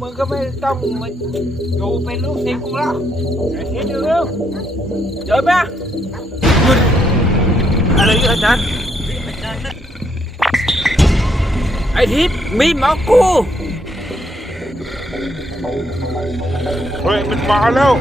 มึงก็ไม่ต้องมาอยู่เป็นลูกศิษย์กูแล้วไอ้ทิศเร็วเดินมาหยุดอะไรเนี่อาจารย์ไอ้ทิศมีหมอกูเฮ้ยมันมาแล้ว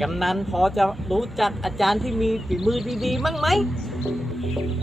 กำนันพอจะรู้จักอาจารย์ที่มีฝีมือดีๆมั้งไหม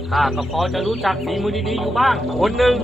ข้าก็พอจะรู้จักฝีมือดีๆอยู่บ้าง คนหนึ่ง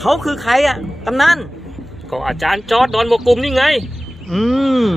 เขาคือใครอะกำนันก็อาจารย์จอร์ดดอนบวกลุ่มนี่ไง อืม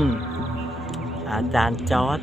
อาจารย์จอร์ด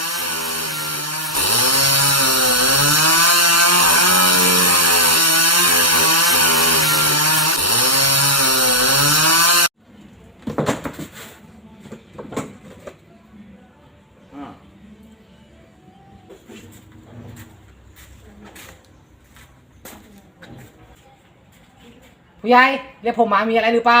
ผู้ใหญ่เรียกผมมามีอะไรหรือเปล่า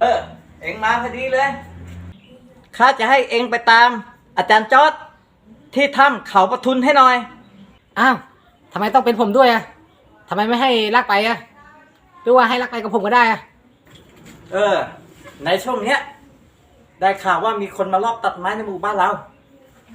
เออ เอ็งมาพอดีเลยข้าจะให้เอ็งไปตาม อาจารย์จอร์ดที่ถ้ำเขาประทุนให้หน่อย อ้าวทำไมต้องเป็นผมด้วยอะทำไมไม่ให้ลักไปอะหรือว่าให้ลักไปกับผมก็ได้อะเออ ในช่วงเนี้ย ได้ข่าวว่ามีคนมารอบตัดไม้ในหมู่บ้านเรา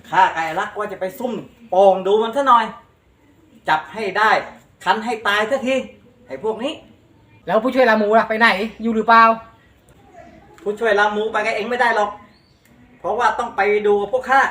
ข้าไก่รักว่าจะไปซุ่มโป่งดูมันซะหน่อย จับให้ได้ คันให้ตายสักทีไอ้พวกนี้ แล้วผู้ช่วยลาหมูล่ะไปไหน อยู่หรือเปล่า ผู้ช่วยลาหมูไปกับเองไม่ได้หรอก เพราะว่าต้องไปดูพวกข้า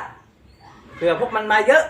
เผื่อพวกมันมาเยอะ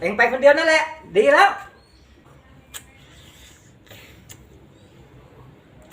เองไปคนเดียวนั่นแหละ ดีแล้ว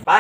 ไป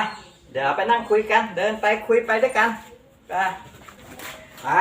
เดี๋ยวไปนั่งคุยกัน เดินไปคุยไปด้วยกันไปมา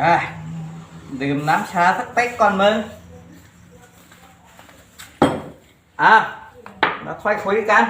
อะ ดื่มน้ำชาสักเป๊กก่อนมึง อะ แล้วค่อยคุยกัน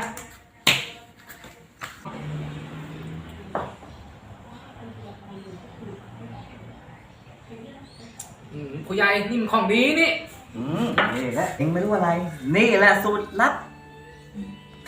อืมผู้ใหญ่นี่มันของดีนี่ อืมนี่แหละเองไม่รู้อะไร นี่แหละสูตรลับ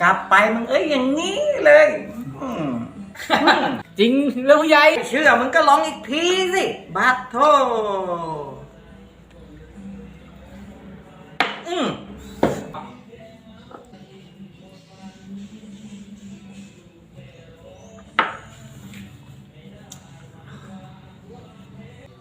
กลับไปมึงเอ้ยอย่างนี้เลย อืมอืม จริงแล้วผู้ใหญ่ไม่เชื่อมึงก็ลองอีกทีสิบัดโทอืม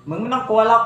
มึงไม่ต้องกลัวหรอก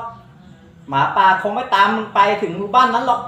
หมาป่าคงไม่ตามมึงไปถึงหมู่บ้านนั้นหรอก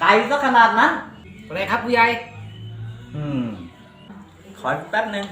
ไกลซะขนาดนั้นอะไรครับผู้ใหญ่ อืม ขออีกแป๊บหนึ่ง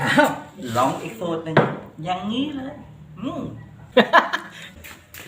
อ้าวลองอีกสูตรหนึ่งอย่างนี้เลยอืม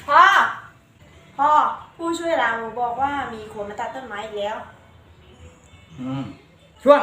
พ่อ พ่อ ผู้ช่วยลาหมูบอกว่ามีคนมาตัดต้นไม้อีกแล้ว อืมช่วง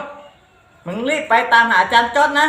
มึงรีบไปตามหาอาจารย์จอดนะ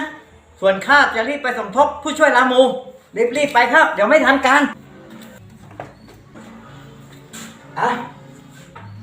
ส่วนข้าจะรีบไปสมทบผู้ช่วยลามูรีบรีบๆไปครับ เดี๋ยวไม่ทันการอะ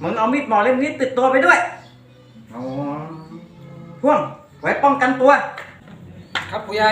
มึงเอามีดหมอเล่มนี้ติดตัวไปด้วยอ๋อพ่วงไว้ป้องกันตัว ครับผู้ใหญ่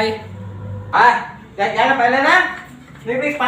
ไปแยกย้ายกันไปเลยนะรีบรีบๆไป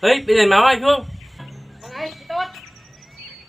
เฮ้ยไปไหนมาวะไอ้ช่วงว่าไงพี่ต้น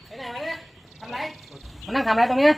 ไปไหนมาเนี่ยทำไรมา นั่งทำอะไรตรงเนี้ย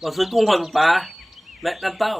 เราซื้อกุ้งหอยปูปลาและน้ำเต้า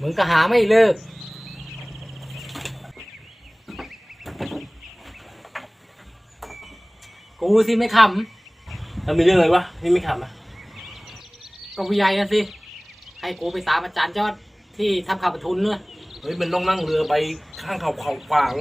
มึงก็หาไม่เลิก กูสิไม่ขแล้วมีเรื่องอะไรวะพี่ไม่ขำอะำก็ผู้ใหญ่นะสิ ให้กูไปตามอาจารย์ยอดที่ทำข่าวประทุนเนอะเฮ้ยมันต้องนั่งเรือไปข้างเขาเขาขวาง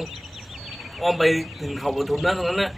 อ้อมไปถึงเขาปทุมนะตรงนั้นนะ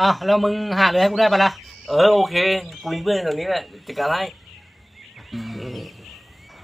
อ้าวแล้วมึงหาเลยให้กูได้ปะล่ะเออโอเคกูมีเพื่อนแถวนี้แหละจัดการไล่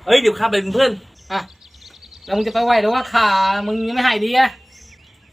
เฮ้ยเดี๋ยวข้าไปเป็นเพื่อนอะแล้วมึงจะไปไหวหรือว่าขามึงยังไม่หายดีอะ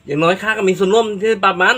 อย่างน้อยข้าก็มีส่วนร่วมที่จะปราบมัน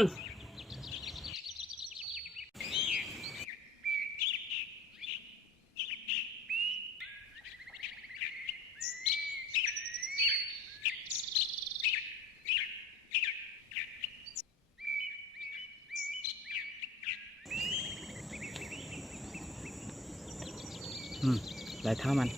อืมร อยเท้ามัน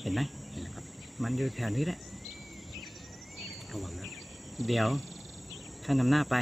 เห็นไหมเห็นครับ มันอยู่แถวนี้แหละระวังนะเดี๋ยวข้านำหน้าไป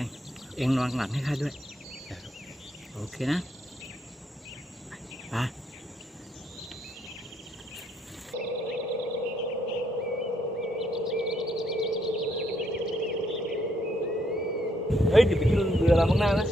เองระวังหลังให้ข้าด้วย โอเคนะไปเฮ้ยเดี๋ยวไปกินเรือเราข้างหน้านะ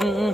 อืมอืม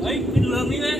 เฮ้ยขึ้นเรือนี้นะ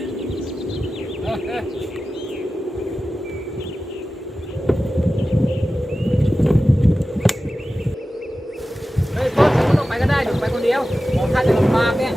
เฮ้ยพ่อไม่ต้องไปก็ได้เดี๋ยวไปคนเดียวมองข้าจะลำบากเนี่ย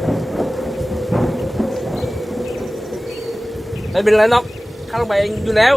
ไม่เป็นไรหรอกข้าต้องไปเองอยู่แล้ว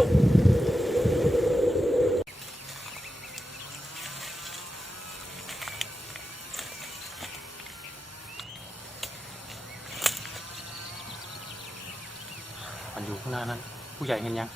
มันอยู่ข้างหน้านั้น ผู้ใหญ่เห็นยัง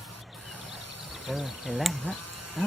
เออ เห็นแล้วนะเอ้า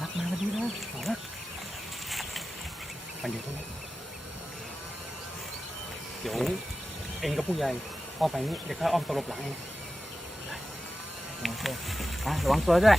รักมาพอดีเลยเอาละมันอยู่ตรงนี้เดี๋ยวเองกับผู้ใหญ่พ่อไปนี่เดี๋ยวข้าอ้อมตลบหลังเองโอเคอะ ระวังตัวด้วย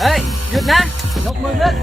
เฮ้ย หยุดนะ ยกมือขึ้น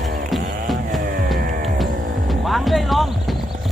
วางด้วยลง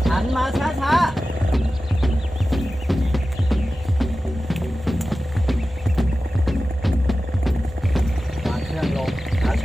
หันมาช้าช้าๆ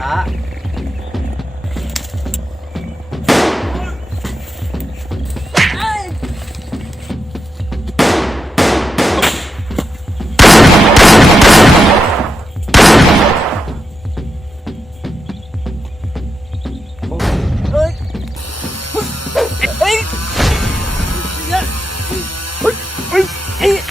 ช้าช้าๆ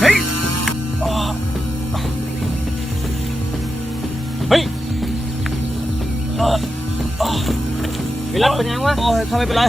เอ้ยไปรับเป็นยังวะโอ้ยข้าไม่เป็นไร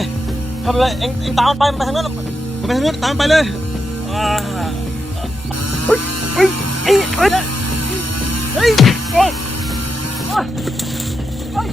ข้าไม่เป็นไรเอ็งเอ็งตามมันไปมันไปทางนั้นมันไปทางนู้นตามมันไปเลยอ่าเฮ้ยเฮ้ยเฮ้ยเฮ้ยเฮ้ยโอ้ยโอ้ยโอ้ย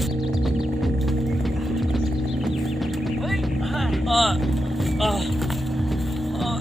เฮ้ยอ่าอ่าอ่า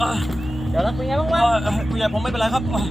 อ่าเดี๋ยวรับเป็นไงบ้างวะโอ้ยผู้ใหญ่ผมไม่เป็นไรครับโอ้ย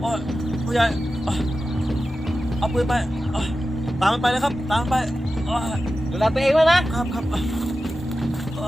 โอ้ยผู้ใหญ่โอ้ยเอาปืนไปโอ้ย ตามมันไปเลยครับ ตามมันไปโอ้ยดูแลตัวเองไว้นะ ครับครับโอ้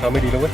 ยทำไม่ดีแล้วเว้ย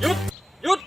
หยุดหยุด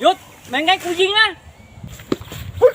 หยุดแม่งไงกูยิงนะ เฮ้ย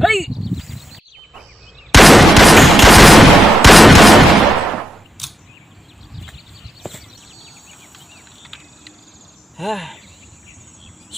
เฮ้ย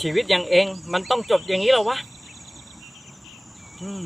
ชีวิตอย่างเอง มันต้องจบอย่างนี้หรอวะอืม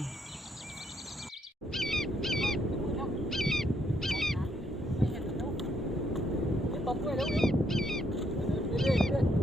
ตบด้วยเร็วเรื่อยๆเรื่อยๆ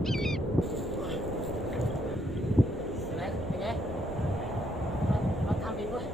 เป็นไงเป็นไงเราเราทำเองด้วย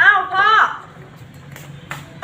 อ้าวพ่อ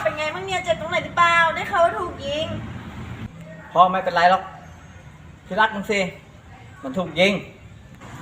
เป็นไงบ้างเนี่ยเจ็บตรงไหนหรือเปล่า ได้ข่าวว่าถูกยิง พ่อไม่เป็นไรหรอกพี่รักมึงสิ มันถูกยิง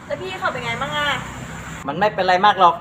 แล้วพี่เขาเป็นไงบ้างอะมันไม่เป็นไรมากหรอก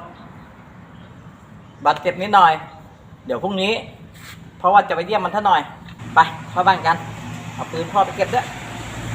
บาดเจ็บนิดหน่อย เดี๋ยวพรุ่งนี้ เพราะว่าจะไปเยี่ยมมันท่าหน่อย ไปเข้าบ้านกัน เอาปืนพ่อไปเก็บด้วย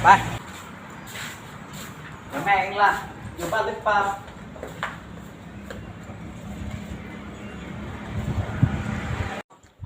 ไปแล้วแม่เองล่ะ อยู่บ้านหรือเปล่า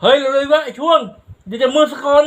เฮ้ยเลยวะไอ้ช่วงเดี๋ยวจะมือสักคน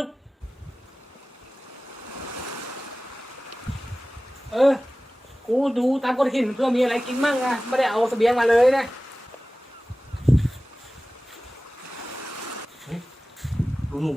เออ กูดูตามก้อนหินเพื่อมีอะไรกินมั่งอะไม่ได้เอาเสบียงมาเลยนะดูหนู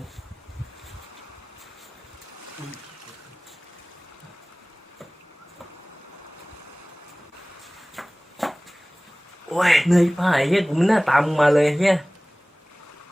โอ้ยเหนื่อยผ่ายเฮียกูไม่น่าตามมึงมาเลยเฮีย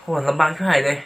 โหลำบากช่ายเลย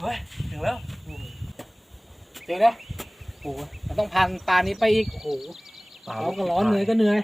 เฮ้ย ถึงแล้ว เจอแล้วโอ้โห มันต้องผ่านป่านนี้ไปอีกโอ้โหเราก็ร้อนเหนื่อยก็เหนื่อย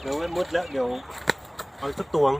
เดี๋ยวไว้มุดแล้วเดี๋ยวเอาอีกสักตวง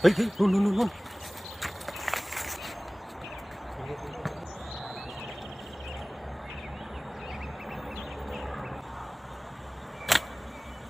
เฮ้ยเฮ้ยนู่นนู่นนู่นนู่น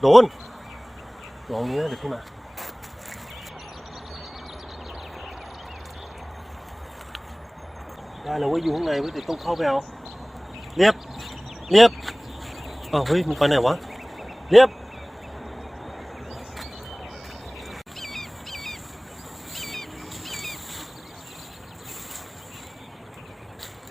โดน ลองนี้นะเดี๋ยวพี่มาได้แล้วว่าอยู่ข้างในว่าแต่ต้องเข้าไปเอาเรียบเรียบอ้าวเฮ้ยมึงไปไหนวะเรียบ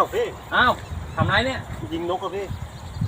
าวพี่อ้าวทำไรเนี่ย ยิงนกกับพี่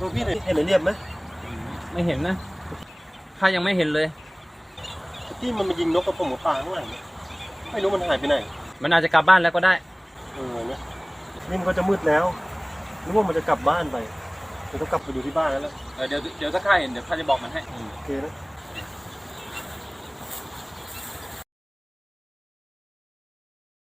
ดูพี่หน่อยเห็นไอ้เรียบไหมไม่เห็นนะข้ายังไม่เห็นเลย ที่มันมายิงนกกับผมกับปลาข้างหลังเนี่ยไม่รู้มันหายไปไหนมันอาจจะกลับบ้านแล้วก็ได้ เออเนี่ยนี่มันก็จะมืดแล้วนึกว่ามันจะกลับบ้านไปมันต้องกลับไปดูที่บ้านแล้วแหละเดี๋ยวเดี๋ยวถ้าข้าเห็นเดี๋ยวข้าจะบอกมันให้ โอเคนะ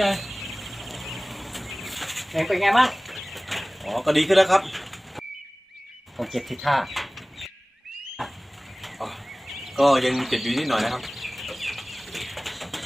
อ้าวผู้ใหญ่เองเป็นไงบ้างอ๋อก็ดีขึ้นแล้วครับผมเจ็บที่ท่าก็ยังเจ็บอยู่นิดหน่อยนะครับ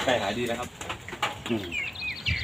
ใกล้หายดีแล้วครับอืม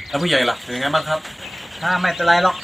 แล้วผู้ใหญ่ล่ะเป็นยังไงบ้างครับ ถ้าไม่เป็นไรหรอก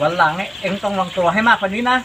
วันหลังเนี่ยเองต้องระวังตัวให้มากกว่านี้นะ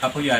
ครับผู้ใหญ่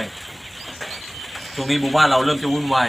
ช่วงนี้หมู่บ้านเราเริ่มจะวุ่นวาย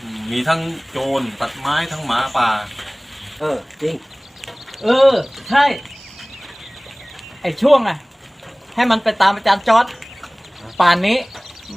อืมมีทั้งโจรตัดไม้ทั้งหมาป่า เออ จริง เออ ใช่ ไอช่วงอะให้มันไปตามอาจารย์จอร์ดป่านนี้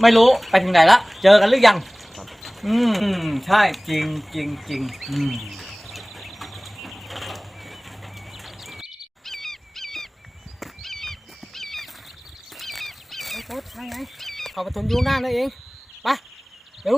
ไม่รู้ไปถึงไหนละเจอกันหรือยัง อืมใช่จริงจริงจริงอืมไอ้โค้ดใช่ไงเข้าประตูยูหน้าเลยเอง ไป เร็ว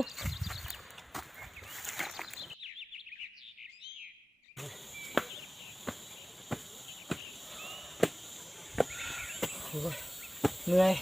โอ้ย เหนื่อย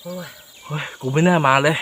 โอ้ยเฮ้ยกูไม่น่ามาเลย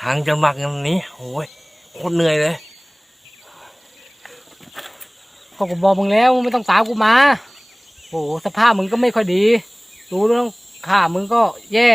ทางจะหมักอย่างนี้โอ้ยโคตรเหนื่อยเลยก็กูบอกมึงแล้วมึงไม่ต้องตามกูมาโอ้โหสภาพมึงก็ไม่ค่อยดีรู้แล้วข่ามึงก็แย่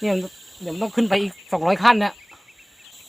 เนี่ยเดี๋ยวมึงต้องขึ้นไปอีกสองร้อยขั้นเนี่ย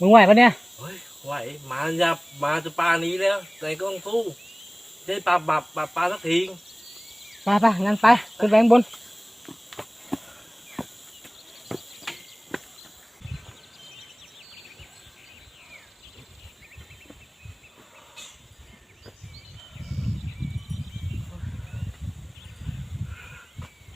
มึงไหวปะเนี่ยเฮ้ยไหวมาจะมาจะปลานี้แล้วแต่ก็ต้องสู้ได้ปลาปลาปลาปลาสักทีไปไปงั้นไปขึ้นไปข้างบน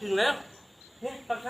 ถึงแล้ว เนี่ยปลาค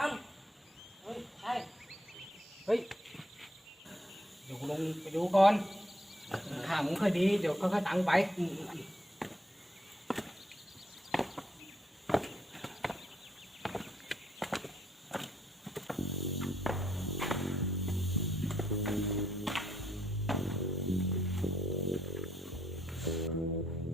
เฮ้ยใช่เฮ้ยเดี๋ยวลงไปดูก่อนข่ามึงค่อยดี เดี๋ยวค่อยๆตังไป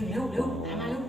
Lưu, lưu.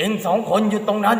เอ็งสองคนอยู่ตรงนั้น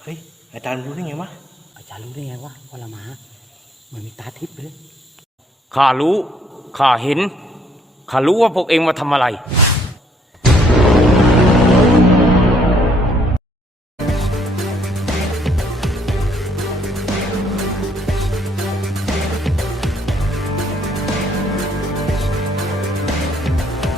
เฮ้ย อาจารย์รู้ได้ไงวะ อาจารย์รู้ได้ไงว่าว่าละหมาเหมือนมีตาทิพย์เลยข้ารู้ ข้าเห็น ข้ารู้ว่าพวกเองมาทำอะไร